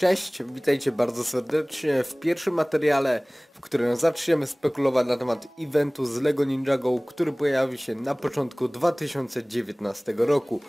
Cześć, witajcie bardzo serdecznie w pierwszym materiale, w którym zaczniemy spekulować na temat eventu z LEGO Ninjago, który pojawi się na początku 2019 roku.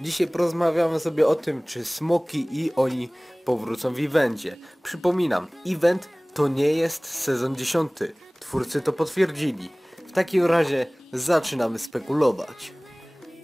Dzisiaj porozmawiamy sobie o tym, czy smoki i oni powrócą w evencie. Przypominam, event to nie jest sezon 10. Twórcy to potwierdzili. W takim razie zaczynamy spekulować.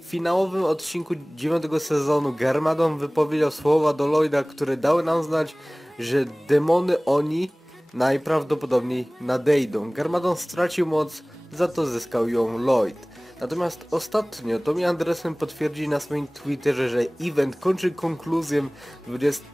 Finałowym odcinku 9 sezonu Garmadon wypowiedział słowa do Lloyda, które dały nam znać, że demony oni najprawdopodobniej nadejdą. Garmadon stracił moc, za to zyskał ją Lloyd. Natomiast ostatnio Tommy Anderson potwierdzi na swoim Twitterze, że event kończy konkluzję 20,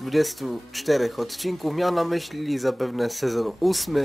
24 odcinków. Miał na myśli zapewne sezon 8,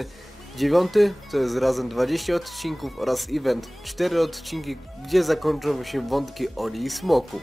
9 to jest razem 20 odcinków oraz event 4 odcinki, gdzie zakończą się wątki Oni i Smoków.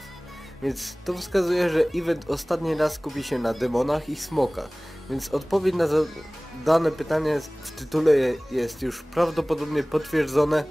Więc to wskazuje, że event ostatni raz skupi się na demonach i smokach. Więc odpowiedź na zadane pytanie w tytule jest już prawdopodobnie potwierdzone.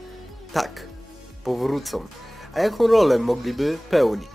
Tak, powrócą. A jaką rolę mogliby pełnić?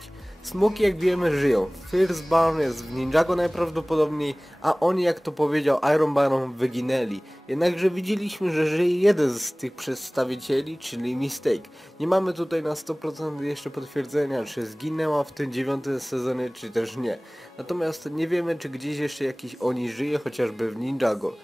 Smoki jak wiemy żyją. Firstborn jest w Ninjago najprawdopodobniej, a oni jak to powiedział Iron Baron wyginęli. Jednakże widzieliśmy, że żyje jeden z tych przedstawicieli, czyli Mistake. Nie mamy tutaj na 100% jeszcze potwierdzenia, czy zginęła w tym dziewiątym sezonie, czy też nie. Natomiast nie wiemy, czy gdzieś jeszcze jakiś oni żyje, chociażby w Ninjago.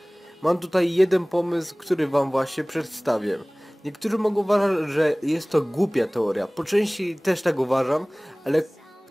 Mam tutaj jeden pomysł, który wam właśnie przedstawię. Niektórzy mogą uważać, że jest to głupia teoria. Po części też tak uważam, ale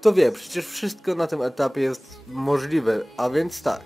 kto wie, przecież wszystko na tym etapie jest możliwe, a więc tak.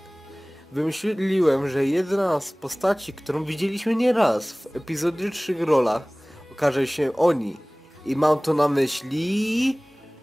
Wymyśliłem, że jedna z postaci, którą widzieliśmy nieraz w epizodycznych rolach, okaże się oni. I mam to na myśli...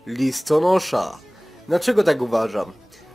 Listonosza. Dlaczego tak uważam?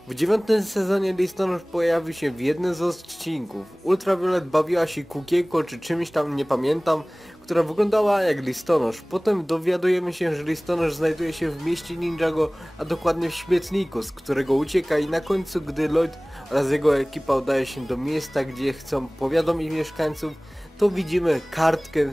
W dziewiątym sezonie listonosz pojawił się w jednym z odcinków. Ultraviolet bawiła się kukieko czy czymś tam, nie pamiętam, która wyglądała jak listonosz. Potem dowiadujemy się, że listonosz znajduje się w mieście Ninjago, a dokładnie w śmietniku, z którego ucieka i na końcu, gdy Lloyd oraz jego ekipa udaje się do miejsca, gdzie chcą powiadomić mieszkańców, to widzimy kartkę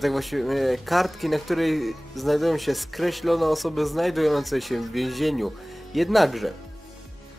tak właśnie e, kartki, na której znajdują się skreślone osoby znajdujące się w więzieniu. Jednakże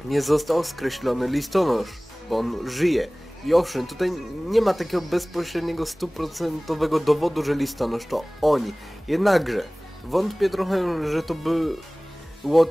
nie został skreślony listonosz, bo on żyje. I owszem, tutaj nie ma takiego bezpośredniego stuprocentowego dowodu, że listonosz to oni. Jednakże wątpię trochę, że to było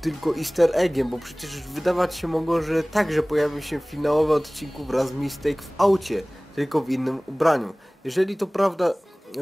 tylko easter eggiem, bo przecież wydawać się mogło, że także pojawił się finałowy odcinku wraz z Mistake w aucie, tylko w innym ubraniu. Jeżeli to prawda,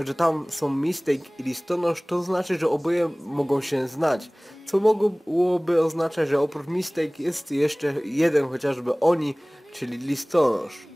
że tam są Mistake i Listonosz, to znaczy, że oboje mogą się znać. Co mogłoby oznaczać, że oprócz Mistake jest jeszcze jeden chociażby oni, czyli Listonosz.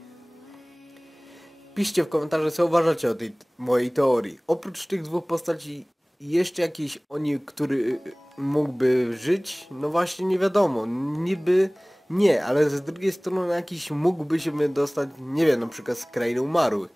Piszcie w komentarzu co uważacie o tej mojej teorii. Oprócz tych dwóch postaci jeszcze jakiś oni, który mógłby żyć? No właśnie nie wiadomo. Niby nie, ale z drugiej strony jakiś mógłby się dostać, nie wiem, na przykład z krainy umarłych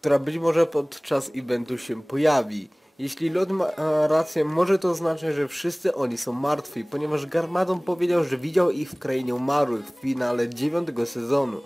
która być może podczas eventu się pojawi. Jeśli Lord ma rację, może to oznaczać, że wszyscy oni są martwi, ponieważ Garmadon powiedział, że widział ich w krainie umarłych w finale dziewiątego sezonu.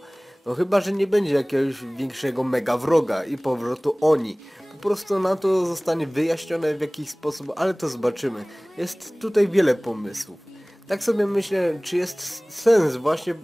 No chyba, że nie będzie jakiegoś większego mega wroga i powrotu oni. Po prostu na to zostanie wyjaśnione w jakiś sposób, ale to zobaczymy. Jest tutaj wiele pomysłów. Tak sobie myślę, czy jest sens właśnie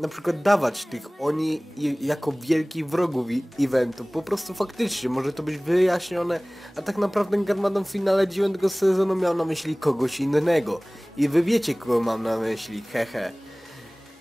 na przykład dawać tych oni jako wielkich wrogów eventu. Po prostu faktycznie może to być wyjaśnione, a tak naprawdę Garmadon w finale 9 sezonu miał na myśli kogoś innego. I wy wiecie kogo mam na myśli, hehe.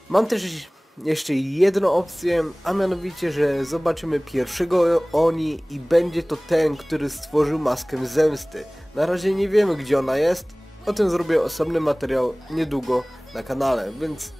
Mam też jeszcze jedną opcję, a mianowicie, że zobaczymy pierwszego Oni i będzie to ten, który stworzył maskę zemsty. Na razie nie wiemy gdzie ona jest, o tym zrobię osobny materiał niedługo na kanale, więc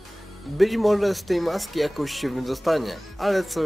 być może z tej maski jakoś się wydostanie, ale, co,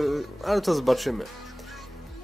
ale to zobaczymy.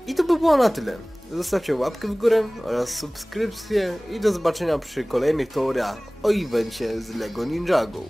I to by było na tyle. Zostawcie łapkę w górę oraz subskrypcję i do zobaczenia przy kolejnych teoriach o evencie z LEGO Ninjago.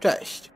Cześć!